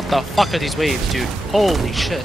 What the fuck are these waves, dude? Holy shit.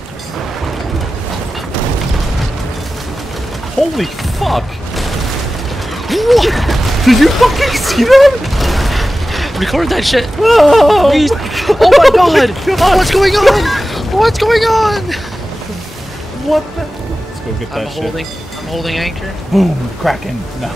Holy fuck! Did you fucking see that? Record that shit. Oh, Please. my God. Oh my god! Oh, what's going on? What's going on? What the? Let's go get that I'm shit. holding. I'm holding anchor. Boom! Kraken. No.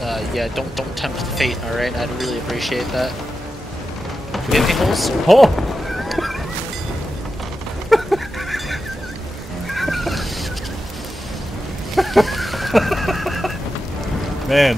Uh, yeah, don't don't tempt fate. All right, I'd really appreciate that. Have holes? Oh! Man,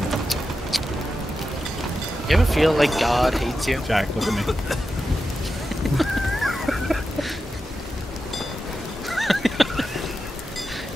You ever feel like God hates you? Jack, look at me.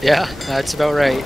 Yeah, that's about right.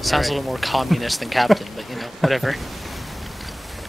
Sounds Alright. a little more communist than Captain, but you know, whatever.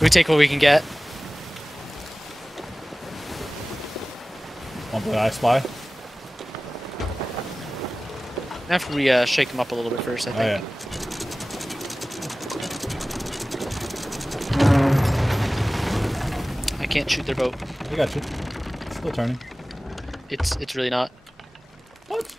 We take what we can get. Want I spy? After we uh, shake them up a little bit first, I Oh yeah. think. I can't shoot their boat. I got you. Still turning. It's it's really not. What?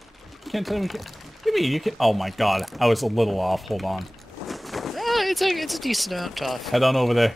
Can't tell me. Do you mean? You can. Oh my god. I was a little off. Hold on. Ah, it's a it's a decent amount off. Head on over there.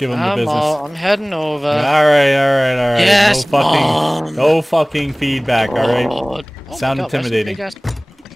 Give him the I'm, business. all, I'm heading over. Alright, alright, alright. Yes, no fucking Mom. no fucking feedback, alright? Oh, Sound God, intimidating. Big ass,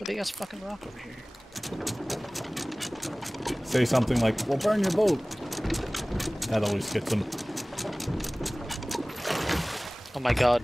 big ass fucking rock over here. Say something like, We'll burn your boat. That always gets them. Oh my god,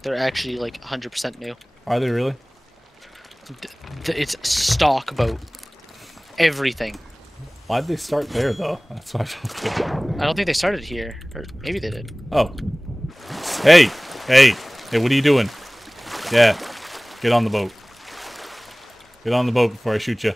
they're actually like 100% new. Are they really? D- it's stock boat. Everything. Why'd they start there though? That's what I. I don't think they started here, or maybe they did. Oh. Hey! Hey! Hey, what are you doing? Yeah. Get on the boat. Get on the boat before I shoot you.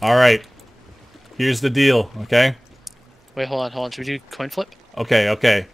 Alright. Here's the deal, okay? Wait, hold on, hold on. Should we do coin flip? Okay, okay.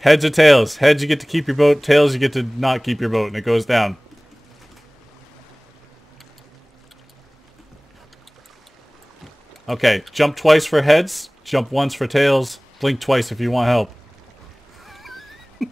Heads or tails? Heads you get to keep your boat, tails you get to not keep your boat, and it goes down. Okay, jump twice for heads, jump once for tails, blink twice if you want help.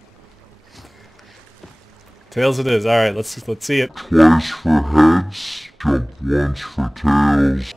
tails it is. Alright, let's let's see it. Twice for heads, jump once for tails.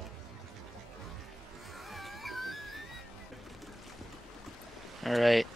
All right.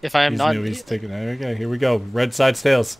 If I am He's not, new, he's taking there we go. Here we go. Red side's tails.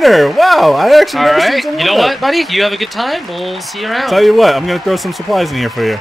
Wow, I actually all never right. seen someone You know what, buddy? You have a good time. We'll see you around. Tell you what, I'm gonna throw some supplies in here for you.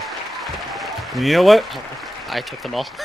And you know what? I took them all.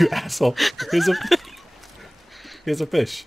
You asshole. Here's a Here's a fish.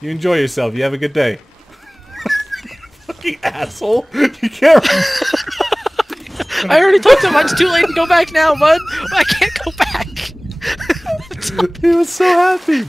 You enjoy yourself. You have a good day. Fucking asshole. You can't I already took them. It's too late to go back now, bud. I can't go back. He was so happy.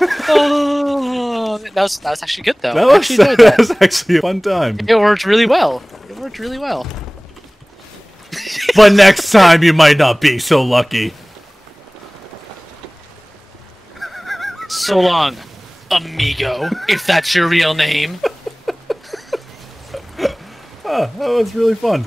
Oh. Oh, that was that was actually good though. That was, actually that that. was actually a fun time. It worked really well. It worked really well. But next time you might not be so lucky. So long, amigo, if that's your real name. Ah, that was really fun.